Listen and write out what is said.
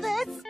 です。